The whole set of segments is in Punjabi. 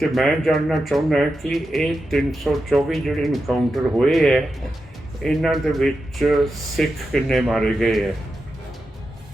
ਤੇ ਮੈਂ ਜਾਣਨਾ ਚਾਹੁੰਦਾ ਕਿ ਇਹ 324 ਜਿਹੜੇ ਇਨਕਾਊਂਟਰ ਹੋਏ ਹੈ, ਇਹਨਾਂ ਦੇ ਵਿੱਚ ਸਿੱਖ ਕਿੰਨੇ ਮਾਰੇ ਗਏ ਹੈ?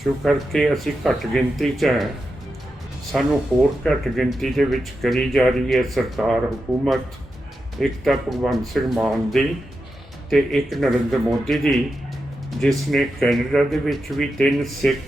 ਜੋ ਕਰਕੇ ਅਸੀਂ ਘੱਟ ਗਿਣਤੀ 'ਚ ਹੈ। ਸਾਨੂੰ ਹੋਰ ਘੱਟ ਗਿਣਤੀ ਦੇ ਵਿੱਚ ਕਰੀ ਜਾ ਰਹੀ ਹੈ ਸਰਕਾਰ, ਹਕੂਮਤ ਇੱਕ ਤਾਂ ਭਗਵੰਤ ਸਿੰਘ ਮਾਨ ਦੀ ਤੇ ਇੱਕ ਨਰਿੰਦਰ ਮੋਦੀ ਦੀ, ਜਿਸ ਨੇ ਕੈਨੇਡਾ ਦੇ ਵਿੱਚ ਵੀ ਤਿੰਨ ਸਿੱਖ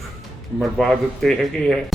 ਮਰਵਾ ਦਿੱਤੇ ਹੈਗੇ ਹੈ।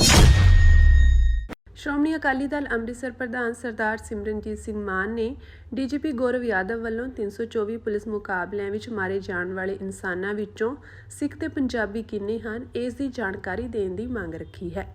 ਸ਼੍ਰੋਮਣੀ ਅਕਾਲੀ ਦਲ ਅੰਮ੍ਰਿਤਸਰ ਪ੍ਰਧਾਨ ਸਰਦਾਰ ਸਿਮਰਨਜੀਤ ਸਿੰਘ ਮਾਨ ਨੇ ਡੀਜੀਪੀ ਗੌਰਵ ਯਾਦਵ ਵੱਲੋਂ 324 ਪੁਲਿਸ ਮੁਕਾਬਲਿਆਂ ਵਿੱਚ ਮਾਰੇ ਜਾਣ ਵਾਲੇ ਇਨਸਾਨਾਂ ਵਿੱਚੋਂ ਸਿੱਖ ਤੇ ਪੰਜਾਬੀ ਕਿੰਨੇ ਹਨ, ਇਸ ਦੀ ਜਾਣਕਾਰੀ ਦੇਣ ਦੀ ਮੰਗ ਰੱਖੀ ਹੈ।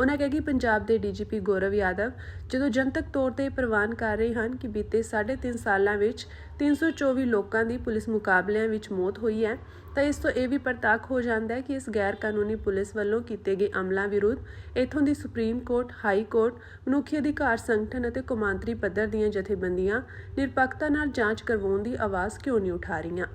ਉਹਨਾਂ ਕਿਹਾ ਕਿ ਪੰਜਾਬ ਦੇ ਡੀਜੀਪੀ ਗੌਰਵ ਯਾਦਵ ਜਦੋਂ ਜਨਤਕ ਤੌਰ ਤੇ ਪ੍ਰਵਾਨ ਕਰ ਰਹੇ ਹਨ ਕਿ ਬੀਤੇ 3.5 ਸਾਲਾਂ ਵਿੱਚ 324 ਲੋਕਾਂ ਦੀ ਪੁਲਿਸ ਮੁਕਾਬਲਿਆਂ ਵਿੱਚ ਮੌਤ ਹੋਈ ਹੈ। ਤਾਂ ਇਸ ਤੋਂ ਇਹ ਵੀ ਪ੍ਰਤੱਖ ਹੋ ਜਾਂਦਾ ਹੈ ਕਿ ਇਸ ਗੈਰ ਕਾਨੂੰਨੀ ਪੁਲਿਸ ਵੱਲੋਂ ਕੀਤੇ ਗਏ ਅਮਲਾਂ ਵਿਰੁੱਧ ਇਥੋਂ ਦੀ ਸੁਪਰੀਮ ਕੋਰਟ, ਹਾਈ ਕੋਰਟ, ਮਨੁੱਖੀ ਅਧਿਕਾਰ ਸੰਗਠਨ ਅਤੇ ਕੌਮਾਂਤਰੀ ਪੱਧਰ ਦੀਆਂ ਜਥੇਬੰਦੀਆਂ ਨਿਰਪੱਖਤਾ ਨਾਲ ਜਾਂਚ ਕਰਵਾਉਣ ਦੀ ਆਵਾਜ਼ ਕਿਉਂ ਨਹੀਂ ਉਠਾ ਰਹੀਆਂ?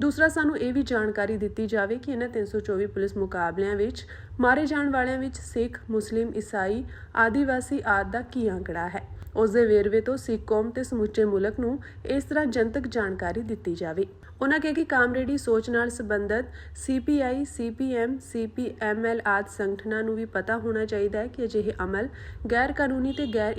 ਦੂਸਰਾ, ਸਾਨੂੰ ਇਹ ਵੀ ਜਾਣਕਾਰੀ ਦਿੱਤੀ ਜਾਵੇ ਕਿ ਇਹਨਾਂ 324 ਪੁਲਿਸ ਮੁਕਾਬਲਿਆਂ ਵਿੱਚ, ਮਾਰੇ ਜਾਣ ਵਾਲਿਆਂ ਵਿੱਚ ਸਿੱਖ, ਮੁਸਲਿਮ, ਈਸਾਈ, ਆਦੀਵਾਸੀ ਆਦਿ ਦਾ ਕੀ ਅੰਕੜਾ ਹੈ। ਉਸ ਦੇ ਵੇਰਵੇ ਤੋਂ ਸਿੱਖ ਕੌਮ ਤੇ ਸਮੁੱਚੇ ਮੁਲਕ ਨੂੰ ਇਸ ਤਰ੍ਹਾਂ ਜਨਤਕ ਜਾਣਕਾਰੀ ਦਿੱਤੀ ਜਾਵੇ। ਉਹਨਾਂ ਕਿਹਾ ਕਿ ਕਾਮਰੇਡੀ ਸੋਚ ਨਾਲ ਸੰਬੰਧਤ ਸੀਪੀਆਈ ਸੀਪੀਐਮ ਸੀਪੀਐਮਐਲ ਆਦਿ ਸੰਗਠਨਾਂ ਨੂੰ ਵੀ ਪਤਾ ਹੋਣਾ ਚਾਹੀਦਾ ਹੈ ਕਿ ਅਜਿਹੇ ਅਮਲ ਗੈਰ ਕਾਨੂੰਨੀ ਤੇ ਗੈਰ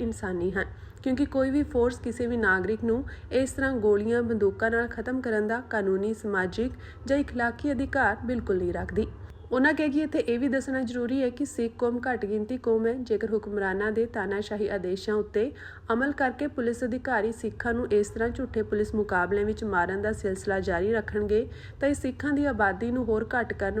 ਇਨਸਾਨੀ ਹਨ, ਕਿਉਂਕਿ ਕੋਈ ਵੀ ਫੋਰਸ ਕਿਸੇ ਵੀ ਨਾਗਰਿਕ ਨੂੰ ਇਸ ਤਰ੍ਹਾਂ ਗੋਲੀਆਂ, ਬੰਦੂਕਾਂ ਨਾਲ ਖਤਮ ਕਰਨ ਦਾ ਕਾਨੂੰਨੀ, ਸਮਾਜਿਕ ਜਾਂ ਇਖਲਾਕੀ ਅਧਿਕਾਰ ਬਿਲਕੁਲ ਨਹੀਂ ਰੱਖਦੀ। ਉਹਨਾਂ ਕਿਹਾ ਕਿ ਇੱਥੇ ਇਹ ਵੀ ਦੱਸਣਾ ਜ਼ਰੂਰੀ ਹੈ ਕਿ ਸਿੱਖ ਕੌਮ ਘੱਟ ਗਿਣਤੀ ਕੌਮ ਹੈ। ਜੇਕਰ ਹੁਕਮਰਾਨਾਂ ਦੇ ਤਾਨਾਸ਼ਾਹੀ ਆਦੇਸ਼ਾਂ ਉੱਤੇ ਅਮਲ ਕਰਕੇ ਪੁਲਿਸ ਅਧਿਕਾਰੀ ਸਿੱਖਾਂ ਨੂੰ ਇਸ ਤਰ੍ਹਾਂ ਝੂਠੇ ਪੁਲਿਸ ਮੁਕਾਬਲਿਆਂ ਵਿੱਚ ਮਾਰਨ ਦਾ ਸਿਲਸਿਲਾ ਜਾਰੀ ਰੱਖਣਗੇ, ਤਾਂ ਇਹ ਸਿੱਖਾਂ ਦੀ ਆਬਾਦੀ ਨੂੰ ਹੋਰ ਘੱਟ ਕਰਨ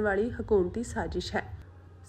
ਵਾਲੀ ਹਕੂਮਤੀ ਸਾਜ਼ਿਸ਼ ਹੈ।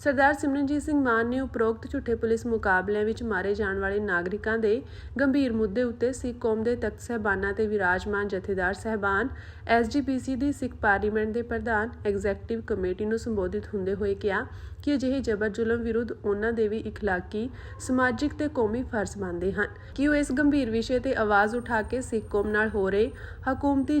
ਸਰਦਾਰ ਸਿਮਰਨਜੀਤ ਸਿੰਘ ਮਾਨ ਨੇ ਉਪਰੋਕਤ ਝੂਠੇ ਪੁਲਿਸ ਮੁਕਾਬਲਿਆਂ ਵਿੱਚ ਮਾਰੇ ਜਾਣ ਵਾਲੇ ਨਾਗਰਿਕਾਂ ਦੇ ਗੰਭੀਰ ਮੁੱਦੇ ਉੱਤੇ ਸਿੱਖ ਕੌਮ ਦੇ ਤਖਤ ਸਹਿਬਾਨਾਂ ਤੇ ਵਿਰਾਜਮਾਨ ਜਥੇਦਾਰ ਸਹਿਬਾਨ ਐਸਜੀਪੀਸੀ ਦੀ ਸਿੱਖ ਪਾਰਲੀਮੈਂਟ ਦੇ ਪ੍ਰਧਾਨ, ਐਗਜ਼ੈਕਟਿਵ ਕਮੇਟੀ ਨੂੰ ਸੰਬੋਧਿਤ ਹੁੰਦੇ ਹੋਏ ਕਿਹਾ ਕਿ ਅਜਿਹੇ ਜਬਰ ਜ਼ੁਲਮ ਵਿਰੁੱਧ ਉਹਨਾਂ ਦੇ ਵੀ ਇਖਲਾਕੀ, ਸਮਾਜਿਕ ਤੇ ਕੌਮੀ ਫਰਜ਼ ਬਣਦੇ ਹਨ। ਕਿ ਉਹ ਇਸ ਗੰਭੀਰ ਵਿਸ਼ੇ ਤੇ ਆਵਾਜ਼ ਉਠਾ ਕੇ ਸਿੱਖ ਕੌਮ ਨਾਲ ਹੋ ਰਹੇ ਹਕੂਮਤੀ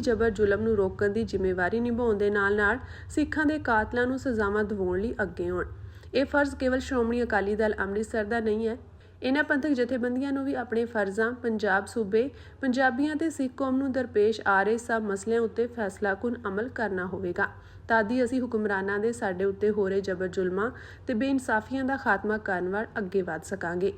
ਜਬਰ ਜ਼ੁਲਮ ਨੂੰ ਰੋਕਣ ਦੀ ਜ਼ਿੰਮੇਵਾਰੀ ਨਿਭਾਉਣ ਦੇ ਨਾਲ-ਨਾਲ ਸਿੱਖਾਂ ਦੇ ਕਾਤਲਾਂ ਨੂੰ ਸਜ਼ਾਵਾਂ ਦਿਵਾਉਣ ਲਈ ਅੱਗੇ ਆਉਣ। ਇਹ ਫਰਜ਼ ਕੇਵਲ ਸ਼੍ਰੋਮਣੀ ਅਕਾਲੀ ਦਲ ਅੰਮ੍ਰਿਤਸਰ ਦਾ ਨਹੀਂ ਹੈ। ਇਹਨਾਂ ਪੰਥਕ ਜਥੇਬੰਦੀਆਂ ਨੂੰ ਵੀ ਆਪਣੇ ਫਰਜ਼ਾਂ, ਪੰਜਾਬ ਸੂਬੇ, ਪੰਜਾਬੀਆਂ ਤੇ ਸਿੱਖ ਕੌਮ ਨੂੰ ਦਰਪੇਸ਼ ਆ ਰਹੇ ਸਭ ਮਸਲਿਆਂ ਉੱਤੇ ਫੈਸਲਾਕੁਨ ਅਮਲ ਕਰਨਾ ਹੋਵੇਗਾ। ਤਾਂ ਹੀ ਅਸੀਂ ਹੁਕਮਰਾਨਾਂ ਦੇ ਸਾਡੇ ਉੱਤੇ ਹੋ ਰਹੇ ਜਬਰ ਜ਼ੁਲਮਾਂ ਤੇ ਬੇਇਨਸਾਫੀਆਂ ਦਾ ਖਾਤਮਾ ਕਰਨ ਵੱਲ ਅੱਗੇ ਵਧ ਸਕਾਂਗੇ।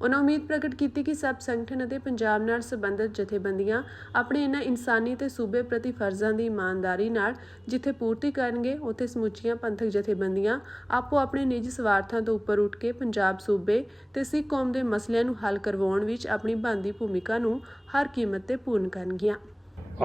ਉਹਨਾਂ ਉਮੀਦ ਪ੍ਰਗਟ ਕੀਤੀ ਕਿ ਸਭ ਸੰਗਠਨ ਅਤੇ ਪੰਜਾਬ ਨਾਲ ਸੰਬੰਧਿਤ ਜਥੇਬੰਦੀਆਂ ਆਪਣੇ ਇਹਨਾਂ ਇਨਸਾਨੀ ਤੇ ਸੂਬੇ ਪ੍ਰਤੀ ਫਰਜ਼ਾਂ ਦੀ ਇਮਾਨਦਾਰੀ ਨਾਲ ਜਿੱਥੇ ਪੂਰਤੀ ਕਰਨਗੇ, ਉੱਥੇ ਸਮੁੱਚੀਆਂ ਪੰਥਕ ਜਥੇਬੰਦੀਆਂ ਆਪੋ ਆਪਣੇ ਨਿੱਜੀ ਸਵਾਰਥਾਂ ਤੋਂ ਉੱਪਰ ਉੱਠ ਕੇ ਪੰਜਾਬ ਸੂਬੇ ਤੇ ਸਿੱਖ ਕੌਮ ਦੇ ਮਸਲਿਆਂ ਨੂੰ ਹੱਲ ਕਰਵਾਉਣ ਵਿੱਚ ਆਪਣੀ ਬਣਦੀ ਭੂਮਿਕਾ ਨੂੰ ਹਰ ਕੀਮਤ ਤੇ ਪੂਰਨ ਕਰਨਗੀਆਂ।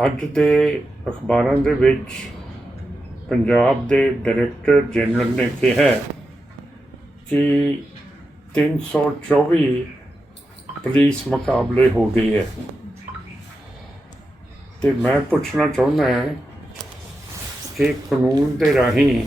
ਅੱਜ ਦੇ ਅਖਬਾਰਾਂ ਦੇ ਵਿੱਚ ਪੰਜਾਬ ਦੇ ਡਾਇਰੈਕਟਰ ਜਨਰਲ ਨੇ ਕਿਹਾ ਕਿ 324 ਪੁਲਿਸ ਮੁਕਾਬਲੇ ਹੋ ਗਏ ਹੈ। ਤੇ ਮੈਂ ਪੁੱਛਣਾ ਚਾਹੁੰਦਾ ਹਾਂ ਕਿ ਕਾਨੂੰਨ ਦੇ ਰਾਹੀਂ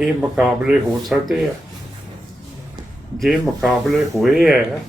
ਇਹ ਮੁਕਾਬਲੇ ਹੋ ਸਕਦੇ ਆ? ਜੇ ਮੁਕਾਬਲੇ ਹੋਏ ਹੈ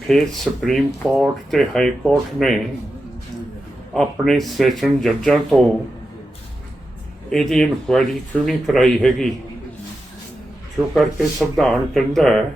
ਫਿਰ ਸੁਪਰੀਮ ਕੋਰਟ ਤੇ ਹਾਈ ਕੋਰਟ ਨੇ ਆਪਣੇ ਸੈਸ਼ਨ ਜੱਜਾਂ ਤੋਂ ਇਹਦੀ ਇਨਕੁਆਇਰੀ ਕਿਉਂ ਨਹੀਂ ਕਰਾਈ ਹੈਗੀ? ਕਿਉਂ ਕਰਕੇ ਸੰਵਿਧਾਨ ਕਹਿੰਦਾ ਹੈ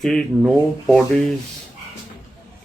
ਕਿ no body's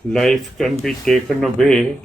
life can be taken away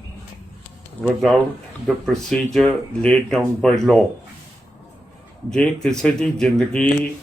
without the procedure laid down by law ਜੇ ਕਿਸੇ ਦੀ ਜ਼ਿੰਦਗੀ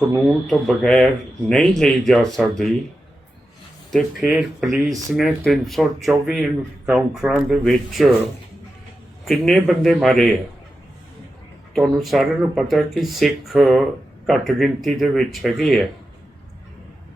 ਕਾਨੂੰਨ ਤੋਂ ਬਗੈਰ ਨਹੀਂ ਲਈ ਜਾ ਸਕਦੀ, ਤੇ ਫਿਰ ਪੁਲਿਸ ਨੇ 324 ਐਨਕਾਊਂਟਰਾਂ ਦੇ ਵਿੱਚ ਕਿੰਨੇ ਬੰਦੇ ਮਾਰੇ ਆ? ਤੁਹਾਨੂੰ ਸਾਰਿਆਂ ਨੂੰ ਪਤਾ ਕਿ ਸਿੱਖ ਘੱਟ ਗਿਣਤੀ ਦੇ ਵਿੱਚ ਹੈਗੇ ਆ।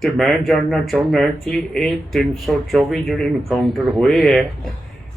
ਤੇ ਮੈਂ ਜਾਣਨਾ ਚਾਹੁੰਦਾ ਕਿ ਇਹ 324 ਜਿਹੜੇ ਇਨਕਾਊਂਟਰ ਹੋਏ ਆ,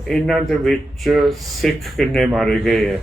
ਇਹਨਾਂ ਦੇ ਵਿੱਚ ਸਿੱਖ ਕਿੰਨੇ ਮਾਰੇ ਗਏ ਆ?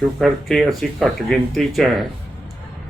ਜੋ ਕਰਕੇ ਅਸੀਂ ਘੱਟ ਗਿਣਤੀ 'ਚ ਹੈ।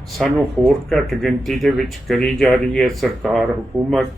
ਸਾਨੂੰ ਹੋਰ ਘੱਟ ਗਿਣਤੀ ਦੇ ਵਿੱਚ ਕਰੀ ਜਾ ਰਹੀ ਹੈ ਸਰਕਾਰ, ਹਕੂਮਤ,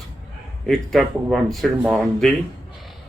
ਇੱਕ ਤਾਂ ਭਗਵੰਤ ਸਿੰਘ ਮਾਨ ਦੀ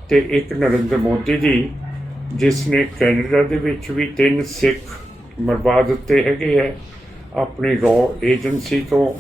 ਤੇ ਇੱਕ ਨਰਿੰਦਰ ਮੋਦੀ ਦੀ। ਜਿਸ ਨੇ ਕੈਨੇਡਾ ਦੇ ਵਿੱਚ ਵੀ ਤਿੰਨ ਸਿੱਖ ਮਰਵਾ ਦਿੱਤੇ ਹੈਗੇ ਹੈ ਆਪਣੀ ਰੋ ਏਜੰਸੀ ਤੋਂ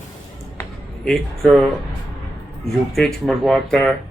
ਇੱਕ ਯੂਕੇ ਚ ਮਰਵਾਤਾ ਹੈ,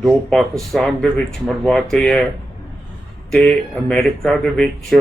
ਦੋ ਪਾਕਿਸਤਾਨ ਦੇ ਵਿੱਚ ਮਰਵਾਤੇ ਹੈ ਤੇ ਅਮਰੀਕਾ ਦੇ ਵਿੱਚ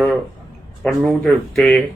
ਪੰਨੂ ਦੇ ਉੱਤੇ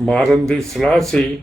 ਮਾਰਨ ਦੀ ਸਲਾਹ ਸੀ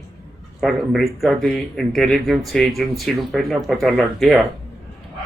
ਪਰ ਅਮਰੀਕਾ ਦੀ ਇੰਟੈਲੀਜੈਂਸ ਏਜੰਸੀ ਨੂੰ ਪਹਿਲਾਂ ਪਤਾ ਲੱਗ ਗਿਆ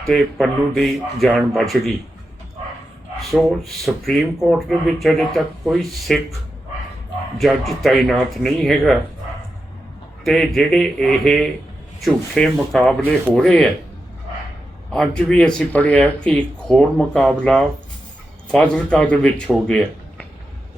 ਤੇ ਪੰਨੂ ਦੀ ਜਾਨ ਬਚ ਗਈ। ਸੋ ਸੁਪਰੀਮ ਕੋਰਟ ਦੇ ਵਿੱਚ ਅਜੇ ਤੱਕ ਕੋਈ ਸਿੱਖ ਜੱਜ ਤਾਇਨਾਤ ਨਹੀਂ ਹੈਗਾ। ਤੇ ਜਿਹੜੇ ਇਹ ਝੂਠੇ ਮੁਕਾਬਲੇ ਹੋ ਰਹੇ ਹੈ, ਅੱਜ ਵੀ ਅਸੀਂ ਪੜ੍ਹਿਆ ਕਿ ਇੱਕ ਹੋਰ ਮੁਕਾਬਲਾ ਫਾਜ਼ਿਲਕਾ ਦੇ ਵਿੱਚ ਹੋ ਗਿਆ।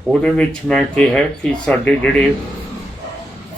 ਉਹਦੇ ਵਿੱਚ ਮੈਂ ਕਿਹਾ ਕਿ ਸਾਡੇ ਜਿਹੜੇ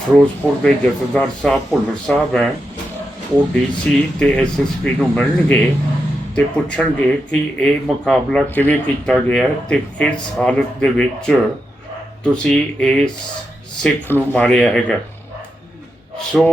ਫਿਰੋਜ਼ਪੁਰ ਦੇ ਜਥੇਦਾਰ ਸਾਹਿਬ, ਭੁੱਲਰ ਸਾਹਿਬ ਹੈ, ਉਹ ਡੀਸੀ ਤੇ ਐਸਐਸਪੀ ਨੂੰ ਮਿਲਣਗੇ। ਤੇ ਪੁੱਛਣਗੇ ਕਿ ਇਹ ਮੁਕਾਬਲਾ ਕਿਵੇਂ ਕੀਤਾ ਗਿਆ ਹੈ ਤੇ ਕਿਸ ਹਾਲਤ ਦੇ ਵਿੱਚ ਤੁਸੀਂ ਇਸ ਸਿੱਖ ਨੂੰ ਮਾਰਿਆ ਹੈਗਾ। ਸੋ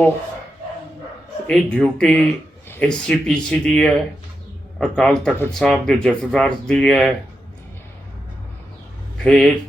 ਇਹ ਡਿਊਟੀ ਐਸਜੀਪੀਸੀ ਦੀ ਹੈ, ਅਕਾਲ ਤਖਤ ਸਾਹਿਬ ਦੇ ਜਥੇਦਾਰ ਦੀ ਹੈ, ਫਿਰ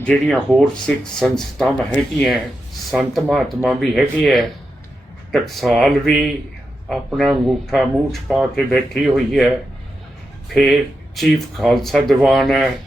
ਜਿਹੜੀਆਂ ਹੋਰ ਸਿੱਖ ਸੰਸਥਾਵਾਂ ਹੈਗੀਆਂ, ਸੰਤ ਮਹਾਤਮਾ ਵੀ ਹੈਗੇ ਹੈ, ਟਕਸਾਲ ਵੀ ਆਪਣਾ ਅੰਗੂਠਾ ਮੂੰਹ ਛਪਾ ਕੇ ਬੈਠੀ ਹੋਈ ਹੈ। ਫਿਰ ਚੀਫ ਖਾਲਸਾ ਦੀਵਾਨ ਹੈ।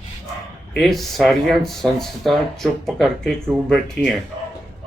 ਇਹ ਸਾਰੀਆਂ ਸੰਸਥਾ ਚੁੱਪ ਕਰਕੇ ਕਿਉਂ ਬੈਠੀਆਂ?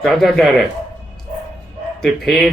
ਕਾਹਦਾ ਡਰ ਹੈ? ਤੇ ਫਿਰ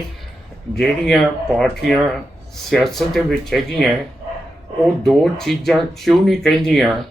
ਜਿਹੜੀਆਂ ਪਾਰਟੀਆਂ ਸਿਆਸਤ ਦੇ ਵਿੱਚ ਹੈਗੀਆਂ, ਉਹ ਦੋ ਚੀਜ਼ਾਂ ਕਿਉਂ ਨਹੀਂ ਕਹਿੰਦੀਆਂ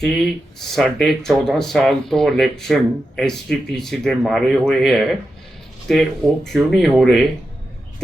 ਕਿ ਸਾਡੇ 14 ਸਾਲ ਤੋਂ ਇਲੈਕਸ਼ਨ ਐਸਜੀਪੀਸੀ ਦੇ ਮਾਰੇ ਹੋਏ ਹੈ ਤੇ ਉਹ ਕਿਉਂ ਨਹੀਂ ਹੋ ਰਹੇ?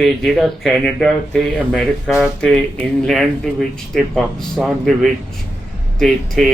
ਤੇ ਜਿਹੜਾ ਕੈਨੇਡਾ ਤੇ ਅਮਰੀਕਾ ਤੇ ਇੰਗਲੈਂਡ ਦੇ ਵਿੱਚ ਤੇ ਪਾਕਿਸਤਾਨ ਦੇ ਵਿੱਚ ਤੇ ਇੱਥੇ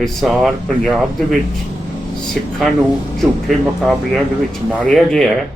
ਹਿਸਾਰ ਪੰਜਾਬ ਦੇ ਵਿੱਚ ਸਿੱਖਾਂ ਨੂੰ ਝੂਠੇ ਮੁਕਾਬਲਿਆਂ ਦੇ ਵਿੱਚ ਮਾਰਿਆ ਗਿਆ ਹੈ,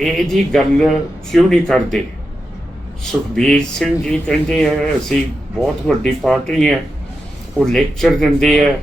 ਇਹ ਜੀ ਗੱਲ ਕਿਉਂ ਨਹੀਂ ਕਰਦੇ? ਸੁਖਬੀਰ ਸਿੰਘ ਜੀ ਕਹਿੰਦੇ ਆ, ਅਸੀਂ ਬਹੁਤ ਵੱਡੀ ਪਾਰਟੀ ਹੈ, ਉਹ ਲੈਕਚਰ ਦਿੰਦੇ ਆ,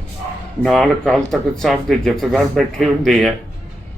ਨਾਲ ਅਕਾਲ ਤਖਤ ਸਾਹਿਬ ਦੇ ਜਥੇਦਾਰ ਬੈਠੇ ਹੁੰਦੇ ਆ,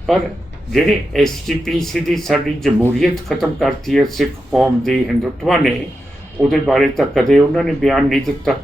ਪਰ ਜਿਹੜੇ ਐਸਜੀਪੀਸੀ ਦੀ ਸਾਡੀ ਜਮਹੂਰੀਅਤ ਖਤਮ ਕਰਤੀ ਹੈ ਸਿੱਖ ਕੌਮ ਦੀ ਹਿੰਦੂਤਵਾ ਨੇ, ਉਹਦੇ ਬਾਰੇ ਤਾਂ ਕਦੇ ਉਹਨਾਂ ਨੇ ਬਿਆਨ ਨਹੀਂ ਦਿੱਤਾ।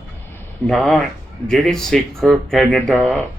ਨਾ ਜਿਹੜੇ Sikh Canada,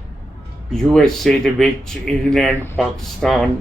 U S A ਦੇ ਵਿੱਚ, ਇੰਗਲੈਂਡ, ਪਾਕਿਸਤਾਨ,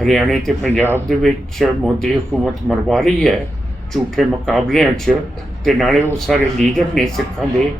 ਹਰਿਆਣੇ ਤੇ ਪੰਜਾਬ ਦੇ ਵਿੱਚ ਮੋਦੀ ਹਕੂਮਤ ਮਰਵਾ ਰਹੀ ਹੈ ਝੂਠੇ ਮੁਕਾਬਲਿਆਂ 'ਚ ਤੇ ਨਾਲੇ ਉਹ ਸਾਰੇ ਲੀਡਰ ਨੇ ਸਿੱਖਾਂ ਦੇ,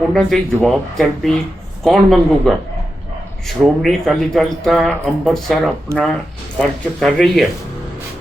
ਉਹਨਾਂ ਦੇ ਜਵਾਬ ਤਲਬੀ ਕੌਣ ਮੰਗੂਗਾ? ਸ਼੍ਰੋਮਣੀ ਅਕਾਲੀ ਦਲ ਤਾਂ ਅੰਮ੍ਰਿਤਸਰ ਆਪਣਾ ਫਰਜ਼ ਕਰ ਰਹੀ ਹੈ।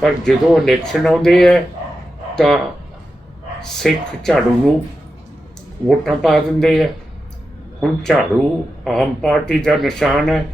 ਪਰ ਜਦੋਂ ਇਲੈਕਸ਼ਨ ਆਉਂਦੇ ਹੈ ਤਾਂ ਸਿੱਖ ਝਾੜੂ ਨੂੰ ਵੋਟਾਂ ਪਾ ਦਿੰਦੇ ਹੈ ਹੁਣ ਝਾੜੂ ਆਮ ਪਾਰਟੀ ਦਾ ਨਿਸ਼ਾਨ ਹੈ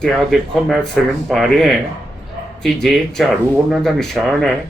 ਤੇ ਆ ਦੇਖੋ ਮੈਂ ਫਿਲਮ ਪਾ ਰਿਹਾ ਹਾਂ ਕਿ ਜੇ ਝਾੜੂ ਉਹਨਾਂ ਦਾ ਨਿਸ਼ਾਨ ਹੈ,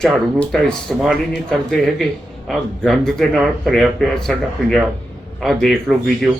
ਝਾੜੂ ਨੂੰ ਤਾਂ ਇਸਤੇਮਾਲ ਹੀ ਨਹੀਂ ਕਰਦੇ ਹੈਗੇ। ਆ ਗੰਦ ਦੇ ਨਾਲ ਭਰਿਆ ਪਿਆ ਸਾਡਾ ਪੰਜਾਬ। ਆ ਦੇਖ ਲਓ ਵੀਡੀਓ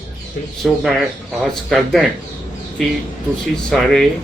ਸੋ ਮੈਂ ਆਸ ਕਰਦਾ ਹਾਂ ਕਿ ਤੁਸੀਂ ਸਾਰੇ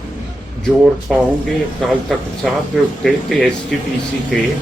ਜ਼ੋਰ ਪਾਉਂਗੇ ਅਕਾਲ ਤਖਤ ਸਾਹਿਬ ਦੇ ਉੱਤੇ ਤੇ ਐਸਟੀਪੀਸੀ ਤੇ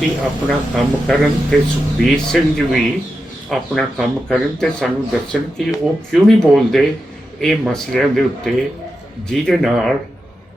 ਕਿ ਆਪਣਾ ਕੰਮ ਕਰਨ ਤੇ ਸੁਖਬੀਰ ਸਿੰਘ ਜੀ ਵੀ ਆਪਣਾ ਕੰਮ ਕਰਨ ਤੇ ਸਾਨੂੰ ਦੱਸਣ ਕਿ ਉਹ ਕਿਉਂ ਨਹੀਂ ਬੋਲਦੇ ਇਹ ਮਸਲਿਆਂ ਦੇ ਉੱਤੇ, ਜਿਹਦੇ ਨਾਲ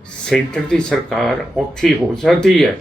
ਸੈਂਟਰ ਦੀ ਸਰਕਾਰ ਔਖੀ ਹੋ ਸਕਦੀ ਹੈ।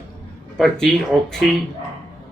ਪਰ ਕੀ ਔਖੀ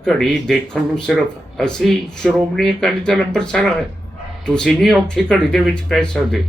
ਘੜੀ ਦੇਖਣ ਨੂੰ ਸਿਰਫ ਅਸੀਂ ਸ਼੍ਰੋਮਣੀ ਅਕਾਲੀ ਦਲ ਅੰਮ੍ਰਿਤਸਰ ਹੈ ਤੁਸੀਂ ਨਹੀਂ ਔਖੀ ਘੜੀ ਦੇ ਵਿੱਚ ਪੈ ਸਕਦੇ।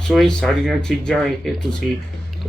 ਸੋ ਇਹ ਸਾਰੀਆਂ ਚੀਜ਼ਾਂ ਇਹ ਤੁਸੀਂ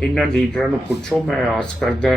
ਇਹਨਾਂ ਲੀਡਰਾਂ ਨੂੰ ਪੁੱਛੋ। ਮੈਂ ਆਸ ਕਰਦਾ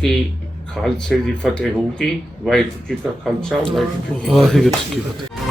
ਕਿ ਖਾਲਸੇ ਦੀ ਫਤਿਹ ਹੋਊਗੀ। ਵਾਹਿਗੁਰੂ ਜੀ ਕਾ ਖਾਲਸਾ, ਵਾਹਿਗੁਰੂ ਜੀ ਕੀ ਫਤਿਹ। ਵਾਹਿਗੁਰੂ ਜੀ ਫਤਿਹ।